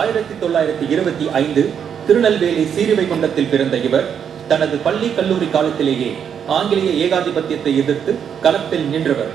ஆயிரத்தி தொள்ளாயிரத்தி இருபத்தி ஐந்து திருநெல்வேலி சீரிவைகுண்டத்தில் பிறந்த இவர் தனது பள்ளி கல்லூரி காலத்திலேயே ஆங்கிலேய ஏகாதிபத்தியத்தை எதிர்த்து களத்தில் நின்றவர்.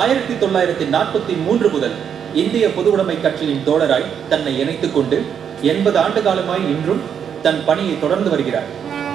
ஆயிரத்தி தொள்ளாயிரத்தி நாற்பத்தி மூன்று முதல் இந்திய பொதுவுடைமை கட்சியின் தோழராய் தன்னை இணைத்துக் கொண்டு எண்பது ஆண்டு காலமாய் இன்றும் தன் பணியை தொடர்ந்து வருகிறார்.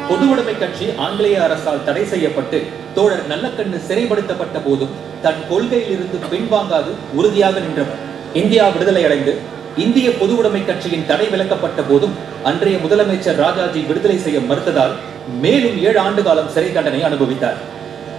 பொதுவுடைமை கட்சி ஆங்கிலேய அரசால் தடை செய்யப்பட்டு தோழர் நல்லக்கண்ணு சிறைப்படுத்தப்பட்ட போதும் தன் கொள்கையிலிருந்து பின்வாங்காது உறுதியாக நின்றவர். இந்தியா விடுதலை அடைந்து இந்திய பொதுவுடைமை கட்சியின் தடை விலக்கப்பட்ட போதும் அன்றைய முதலமைச்சர் ராஜாஜி விடுதலை செய்ய மறுத்ததால் மேலும் ஏழு ஆண்டு காலம் சிறை தண்டனை அனுபவித்தார்.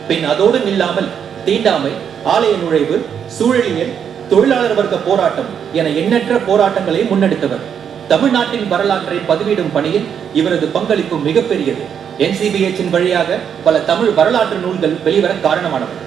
பின் அதோடு நில்லாமல் தீண்டாமை ஆலய நுழைவு சூழலியல் தொழிலாளர் வர்க்க போராட்டம் என எண்ணற்ற போராட்டங்களை முன்னெடுத்தவர். தமிழ்நாட்டின் வரலாற்றை பதிவிடும் பணியில் இவரது பங்களிப்பு மிகப்பெரியது. என்சிபிஎச்சின் வழியாக பல தமிழ் வரலாற்று நூல்கள் வெளிவர காரணமானவர்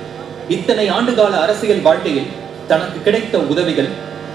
இத்தனை ஆண்டுகால அரசியல் வாழ்க்கையில் தனக்கு கிடைத்த உதவிகள்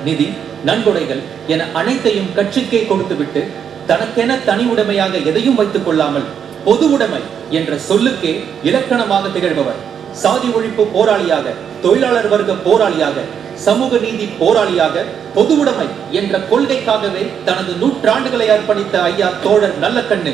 நிதி நன்கொடைகள் என அனைத்தையும் கட்சிக்கே கொடுத்துவிட்டு தனக்கென தனி உடைமையாக எதையும் வைத்துக் கொள்ளாமல் பொது உடைமை என்ற சொல்லுக்கே இலக்கணமாக திகழ்பவர். சாதி ஒழிப்பு போராளியாக தொழிலாளர் வர்க்க போராளியாக சமூக நீதி போராளியாக பொது உடைமை என்ற கொள்கைக்காகவே தனது நூற்றாண்டுகளை அர்ப்பணித்த ஐயா தோழர் நல்லக்கண்ணு.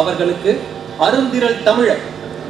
அவர்களுக்கு அருந்திரல் தமிழர்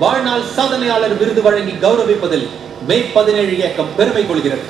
வாழ்நாள் சாதனையாளர் விருது வழங்கி கௌரவிப்பதில் மே பதினேழு இயக்கம் பெருமை கொள்கிறது.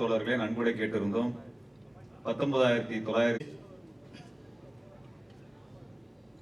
தோழர்களே நன்கொடை கேட்டிருந்தோம். பத்தொன்பதாயிரத்தி தொள்ளாயிரத்தி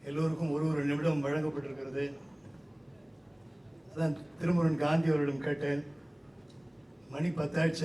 எல்லோருக்கும் ஒரு ஒரு நிமிடம் வழங்கப்பட்டிருக்கிறது. அதான் திருமுருகன் காந்தி அவர்களிடம் கேட்டேன். மணி பத்தாச்ச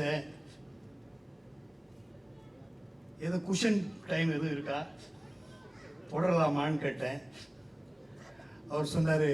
ஏதோ குஷன் டைம் எதுவும் இருக்கா? தொடரலாமான்னு கேட்டேன். அவர் சொன்னார்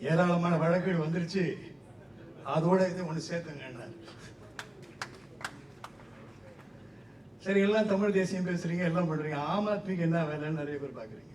ஏராளமான வழக்குகள் வந்துருச்சு. அதோட இது ஒன்று சேர்த்துங்கன்னார். சரி எல்லாம் தமிழ் தேசியம் பேசுறீங்க எல்லாம் பண்றீங்க. ஆம் ஆத்மிக்கு என்ன வேலைன்னு நிறைய பேர் பாக்குறீங்க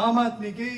ஆம் ஆத்மிக்கு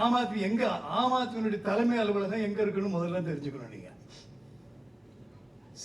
ஆம் ஆத்மி எங்க ஆம் ஆத்மியினுடைய தலைமை அலுவலகம் எங்க இருக்குன்னு முதல்ல தெரிஞ்சுக்கணும் நீங்க.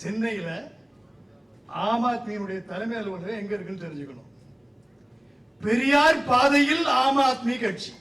சென்னையில ஆம் ஆத்மியினுடைய தலைமை அலுவலகம் எங்க இருக்குன்னு தெரிஞ்சுக்கணும். பெரியார் பாதையில் ஆம் ஆத்மி கட்சி.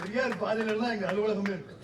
பெரியார் பாதையில தான் எங்க அலுவலகமே இருக்கு.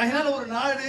அதனால ஒரு நாடு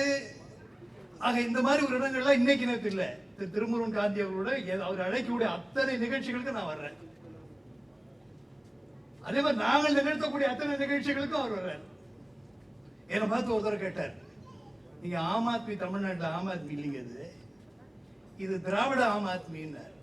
ஆக இந்த மாதிரி ஒரு இடங்கள்லாம் இன்னைக்கு நேரத்து இல்ல. திரு திருமுருகன் காந்தி அவர்களோட அவர் அழைக்கக்கூடிய அத்தனை நிகழ்ச்சிகளுக்கு நான் வர்றேன். அதே மாதிரி நாங்கள் நிகழ்த்தக்கூடிய அத்தனை நிகழ்ச்சிகளுக்கும் அவர் வர்றார். என்னை பார்த்து ஒருத்தர் கேட்டார் நீங்க ஆம் ஆத்மி தமிழ்நாட்டில் ஆம் ஆத்மி இல்லைங்க இது. இது திராவிட ஆம் ஆத்மின்னார்.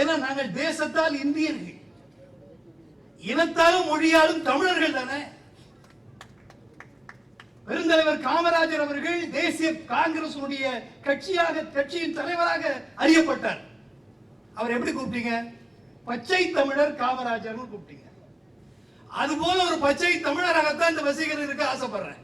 ஏன்னா நாங்கள் தேசத்தால் இந்தியர்கள். இனத்தாலும் மொழியாலும் தமிழர்கள் தானே? பெருந்தலைவர் காமராஜர் அவர்கள் தேசிய காங்கிரஸ் கட்சியாக கட்சியின் தலைவராக அறியப்பட்டார். அவர் எப்படி கூப்பிட்டீங்க? பச்சை தமிழர் காமராஜர் கூப்பிட்டீங்க. அதுபோல ஒரு பச்சை தமிழராகத்தான் இந்த வசீகரன் இருக்க ஆசைப்படுறேன்.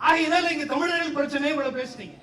ஆகையினால இங்க தமிழர்கள் பிரச்சனை இவ்வளவு பேசுனீங்க.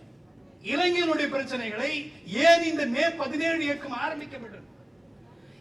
இளைஞர்களுடைய பிரச்சனைகளை ஏன் இந்த மே பதினேழு இயக்கம் ஆரம்பிக்கப்பட்டது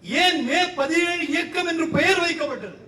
ஏன் மே பதினேழு இயக்கம் என்று பெயர் வைக்கப்பட்டது?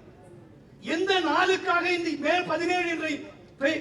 எந்த நாளுக்காக இந்த மே பதினேழு என்ற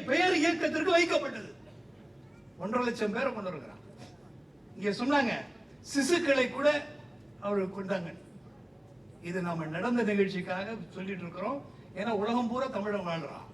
பெயர் இயக்கத்திற்கு வைக்கப்பட்டது? ஒன்றரை லட்சம் பேரை கொண்டு வருகிறான். இங்க சொன்னாங்க சிசுக்களை கூட அவர்கள் கொண்டாங்க. இது நாம நடந்த நிகழ்ச்சிக்காக சொல்லிட்டு இருக்கிறோம். ஏன்னா உலகம் பூரா தமிழன் வாழ்றான்.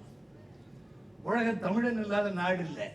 உலக தமிழன் இல்லாத நாடு இல்லை.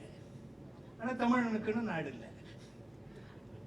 ஆனால் தமிழனுக்குன்னு நாடு இல்லை.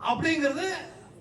அப்படிங்கிறது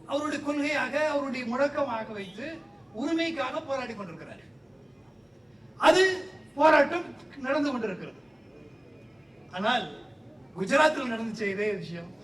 அவருடைய கொள்கையாக அவருடைய முழக்கமாக வைத்து உரிமைக்காக போராடி கொண்டிருக்கிறார். அது போராட்டம் நடந்து கொண்டிருக்கிறது. ஆனால் குஜராத்தில் நடந்துச்ச இதே விஷயம்.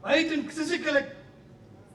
வயிற்றின் சிசுக்களை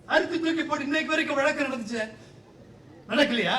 அறுத்து தூக்கி போட்டு இன்னைக்கு வரைக்கும் வழக்கு நடந்துச்சு? நடக்கலையா?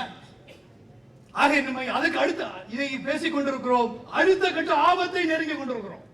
ஆக நம்ம அதுக்கு அடுத்த இதை பேசிக் கொண்டிருக்கிறோம். அடுத்த கட்ட ஆபத்தை நெருங்கி கொண்டிருக்கிறோம்.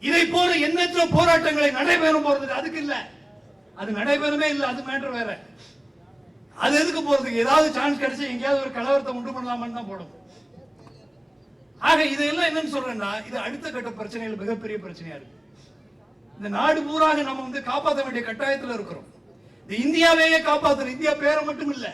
இதை போல எண்ணற்ற போராட்டங்களை நடைபெறும் போறது அதுக்கு இல்ல. அது நடைபெறவே இல்லை அது மேட்டர் வேற. அது எதுக்கு போறதுக்கு ஏதாவது சான்ஸ் கிடைச்சு எங்கேயாவது ஒரு கலவரத்தை உண்டு பண்ணலாமான்னு தான் போடும். ஆக இதெல்லாம் என்னன்னு சொல்றேன்னா இது அடுத்த கட்ட பிரச்சனைகள் மிகப்பெரிய பிரச்சனையா இருக்கு. இந்த நாடு பூராக நம்ம வந்து காப்பாற்ற வேண்டிய கட்டாயத்துல இருக்கிறோம். இந்த இந்தியாவையே காப்பாற்ற இந்தியா பேரை மட்டும் இல்ல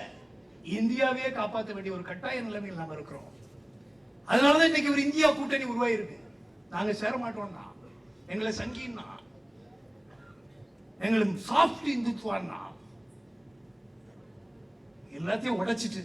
இந்தியாவையே காப்பாற்ற வேண்டிய ஒரு கட்டாய நிலைமையில் நாம இருக்கிறோம். அதனாலதான் இன்னைக்கு ஒரு இந்தியா கூட்டணி உருவாயிருக்கு. நாங்க சேர மாட்டோம்னா எங்களை சங்கின்னா எங்களுக்கு சாஃப்ட் இந்துத்துவான்னா? எல்லாத்தையும் உடைச்சிட்டு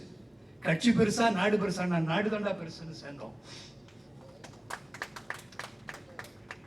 கட்சி பெருசா நாடு பெருசா நான் நாடு தாண்டா பெருசுன்னு சேர்ந்தோம்.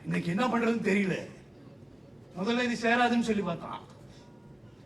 இன்னைக்கு என்ன பண்றதுன்னு தெரியல. முதல்ல இது சேராதுன்னு சொல்லி பார்த்தான்.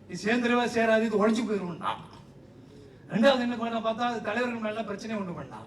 இது சேர்ந்துருவா சேராது இது உடஞ்சு போயிரும்னா. ரெண்டாவது என்ன பண்ண பார்த்தா அது தலைவர்கள் மேல பிரச்சனை உண்டு பண்ணா.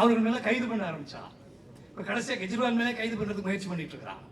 அவர்கள் மேல கைது பண்ண ஆரம்பிச்சான் இப்ப கடைசியா கெஜ்ரிவால் மேலே கைது பண்றதுக்கு முயற்சி பண்ணிட்டு இருக்கிறான்.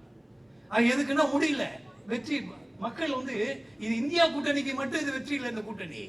அது எதுக்குன்னா முடியல. வெற்றி. மக்கள் வந்து இது இந்தியா கூட்டணிக்கு மட்டும் இது வெற்றி இல்லை இந்த கூட்டணி.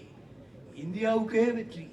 இந்தியாவுக்கே வெற்றி.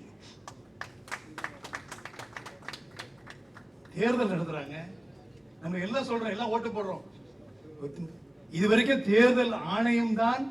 தேர்தல் நடத்துறாங்க. நம்ம எல்லாம் சொல்றோம் எல்லாம் ஓட்டு போடுறோம். இது வரைக்கும் தேர்தல் ஆணையம் தான்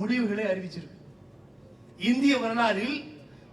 முடிவுகளை அறிவிச்சிருக்கு. இந்திய வரலாறில்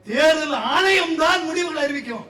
தேர்தல் ஆணையம் தான் முடிவுகளை அறிவிக்கும்.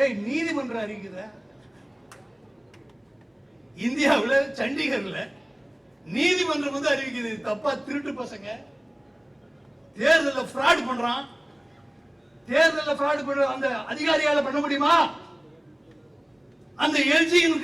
ஏய் நீதிமன்றம் அறிவிக்குதா? இந்தியாவில் சண்டிகர்ல நீதிமன்றம் வந்து அறிவிக்குது தப்பா திருட்டு பசங்க. தேர்தலில் ஃப்ராட் பண்றான். தேர்தலில் ஃப்ராட் பண்ற அந்த அதிகாரியால பண்ண முடியுமா? அந்த எல்ஜியின்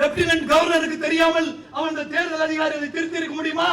லெப்டினன்ட் கவர்னருக்கு தெரியாமல் அவன் அந்த தேர்தல் அதிகாரி அதை திருத்தி இருக்க முடியுமா?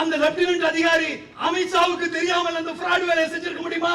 அந்த லெப்டினன்ட் அதிகாரி அமித்ஷாவுக்கு தெரியாமல் அந்த ஃப்ராட் வேலையை செஞ்சிருக்க முடியுமா?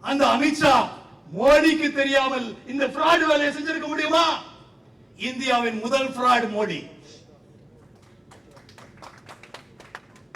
அந்த அமித்ஷா மோடிக்கு தெரியாமல் இந்த ஃப்ராட் வேலையை செஞ்சிருக்க முடியுமா? இந்தியாவின் முதல் ஃப்ராட் மோடி.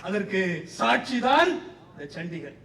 அதற்கு சாட்சிதான் இந்த சண்டிகர்.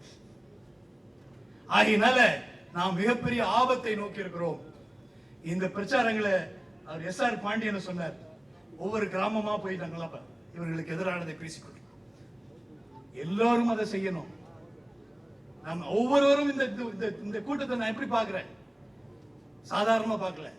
ஆகினால நாம் மிகப்பெரிய ஆபத்தை நோக்கி இருக்கிறோம் இந்த பிரச்சாரங்களை அவர் எஸ் ஆர் பாண்டியன் சொன்னார். ஒவ்வொரு கிராமமா போயிட்டாங்களா இவர்களுக்கு எதிரானதை பேசிக்கொண்டு எல்லாரும் அதை செய்யணும். நம்ம ஒவ்வொருவரும் இந்த இந்த- இந்த கூட்டத்தை நான் எப்படி பார்க்கிறேன்? சாதாரணமா பார்க்கல.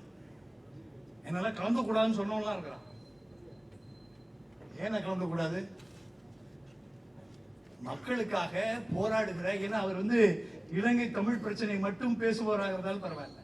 என்னால கலந்து கூடாதுன்னு சொன்னவங்களாம் இருக்கிறான். ஏன் கலந்து கூடாது மக்களுக்காக போராடுகிற ஏன்னா அவர் வந்து இலங்கை தமிழ் பிரச்சனை மட்டும் பேசுபவராக இருந்தாலும் பரவாயில்ல.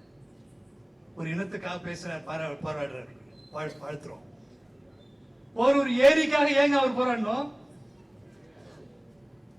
ஒரு இனத்துக்காக பேசுற பாரா- போராடுறார் வாழ்த்துறோம். ஒரு ஒரு ஏரிக்காக ஏங்க அவர் போராடணும்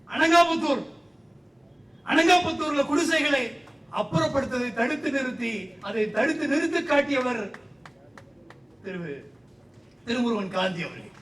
அனங்காபுத்தூர். அனங்காபுத்தூர்ல குடிசைகளை அப்புறப்படுத்ததை தடுத்து நிறுத்தி அதை தடுத்து நிறுத்தி காட்டியவர் திரு திருமுருகன் காந்தி அவர்கள்.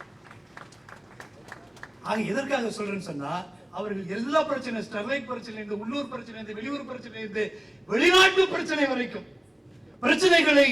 ஆக எதற்காக சொல்றேன்னு சொன்னா அவர்கள் எல்லா பிரச்சனை ஸ்டெர்லைட் பிரச்சனை இருந்து உள்ளூர் பிரச்சனை இருந்து வெளியூர் பிரச்சனை இருந்து வெளிநாட்டு பிரச்சனை வரைக்கும் பிரச்சனைகளை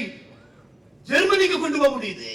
ஜெர்மனிக்கு கொண்டு போக முடியுது.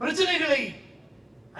பிரச்சனைகளை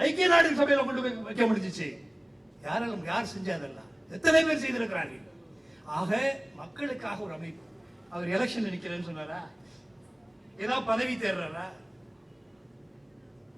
ஐக்கிய நாடு சபையில கொண்டு போய் வைக்க முடிஞ்சிச்சு. யாராலும் யார் செஞ்சதெல்லாம் எத்தனை பேர் செய்திருக்கிறார்கள்? ஆக மக்களுக்காக ஒரு அமைப்பு. அவர் எலெக்ஷன் நிற்கிறேன்னு சொன்னாரா? ஏதாவது பதவி தேர்றா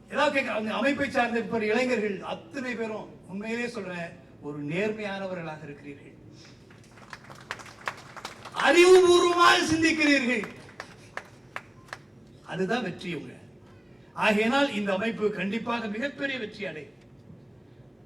ஏதாவது கேட்க அந்த அமைப்பை சார்ந்த இப்ப இளைஞர்கள் அத்தனை பேரும் உண்மையிலே சொல்றேன் ஒரு நேர்மையானவர்களாக இருக்கிறீர்கள். அறிவுபூர்வமாக சிந்திக்கிறீர்கள். அதுதான் வெற்றி உங்க. ஆகையினால் இந்த அமைப்பு கண்டிப்பாக மிகப்பெரிய வெற்றி அடையும்.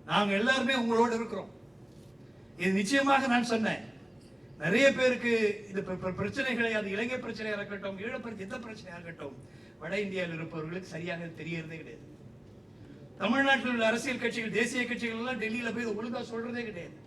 நாங்க எல்லாருமே உங்களோடு இருக்கிறோம். இது நிச்சயமாக நான் சொன்னேன். நிறைய பேருக்கு இந்த பிரச்சனைகளை அது இலங்கை பிரச்சனையாக இருக்கட்டும் ஈழப்பிரச்சனை எந்த பிரச்சனையாக இருக்கட்டும் வட இந்தியாவில் இருப்பவர்களுக்கு சரியாக தெரியறதே கிடையாது. தமிழ்நாட்டில் உள்ள அரசியல் கட்சிகள் தேசிய கட்சிகள் எல்லாம் டெல்லியில போய் ஒழுங்கா சொல்றதே கிடையாது.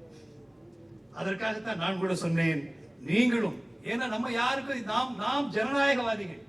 அதற்காகத்தான் நான் கூட சொன்னேன் நீங்களும் ஏன்னா நம்ம யாருக்கும் நாம் நாம் ஜனநாயகவாதிகள்.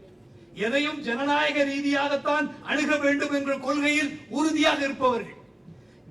எதையும் ஜனநாயக ரீதியாகத்தான் அணுக வேண்டும் என்ற கொள்கையில் உறுதியாக இருப்பவர்கள்.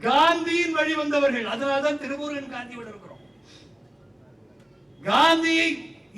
காந்தியின் வழி வந்தவர்கள். அதனால்தான் திருமுருகன் காந்தியோடு இருக்கிறோம். காந்தியை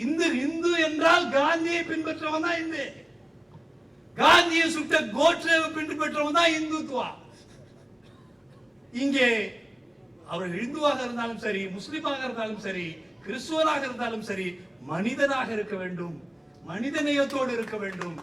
இந்து இந்து என்றால் காந்தியை பின்பற்றவன் தான் இந்து. காந்தியை சுட்ட கோட்சேவை பின்பற்றவன் தான் இந்துத்துவா. இங்கே அவர்கள் இந்துவாக இருந்தாலும் சரி முஸ்லிமாக இருந்தாலும் சரி கிறிஸ்துவராக இருந்தாலும் சரி மனிதனாக இருக்க வேண்டும் மனிதநேயத்தோடு இருக்க வேண்டும்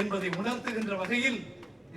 என்பதை உணர்த்துகின்ற வகையில்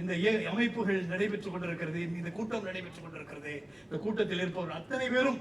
இந்த அமைப்புகள் நடைபெற்றுக் கொண்டிருக்கிறது இந்த கூட்டம் நடைபெற்றுக் கொண்டிருக்கிறது. இந்த கூட்டத்தில் இருப்பவர் அத்தனை பேரும்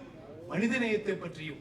மனிதநேயத்தை பற்றியும்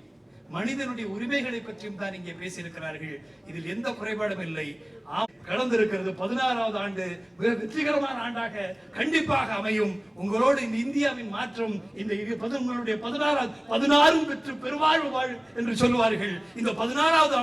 மனிதனுடைய உரிமைகளை பற்றியும் தான் இங்கே பேசியிருக்கிறார்கள். இதில் எந்த குறைபாடும் இல்லை. ஆம், கடந்திருக்கிறது பதினாறாவது ஆண்டு மிக வெற்றிகரமான ஆண்டாக கண்டிப்பாக அமையும். உங்களோடு இந்த இந்தியாவின் மாற்றம் இந்த உங்களுடைய பதினாறாவது பதினாறும் பெற்று பெருவாழ்வு வாழ் என்று சொல்லுவார்கள். இந்த பதினாறாவது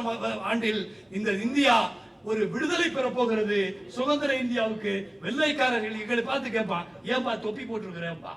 ஆண்டில் இந்த இந்தியா ஒரு விடுதலை பெற போகிறது. சுதந்திர இந்தியாவுக்கு வெள்ளைக்காரர்கள் எங்களை பார்த்து கேட்பான் ஏன்பா தொப்பி போட்டிருக்கிறேன்பா?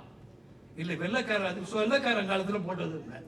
இல்லை வெள்ளைக்காரர் அது வெள்ளைக்காரன் காலத்துல போட்டது இல்லை.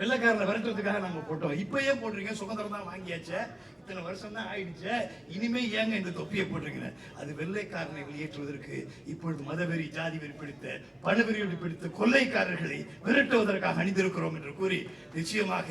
வெள்ளைக்காரனை விரட்டுறதுக்காக நம்ம போட்டோம். இப்பயே போட்டிருக்கேன். போடுறீங்க சுதந்திரம் தான் வாங்கியாச்சு. இத்தனை வருஷம் தான் ஆயிடுச்சு. இனிமே ஏங்க இந்த தொப்பியை போட்டிருக்கிறேன்? அது வெள்ளைக்காரனை வெளியேற்றுவதற்கு இப்பொழுது மதவெறி ஜாதி வெறி பிடித்த பணவெறி பிடித்த கொள்ளைக்காரர்களை விரட்டுவதற்காக அணிந்திருக்கிறோம் என்று கூறி நிச்சயமாக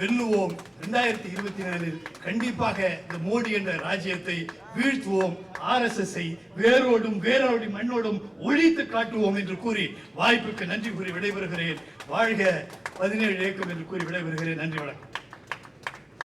வெல்லுவோம். இரண்டாயிரத்தி இருபத்தி நாலில் கண்டிப்பாக இந்த மோடி என்ற ராஜ்யத்தை வீழ்த்துவோம். ஆர் எஸ் ஐ வேரோடும் வேரோடும் மண்ணோடும் ஒழித்து காட்டுவோம் என்று கூறி வாய்ப்புக்கு நன்றி கூறி விடைபெறுகிறேன். வாழ்க பதினேழு இயக்கம் என்று கூறி விடைபெறுகிறேன். நன்றி வணக்கம்.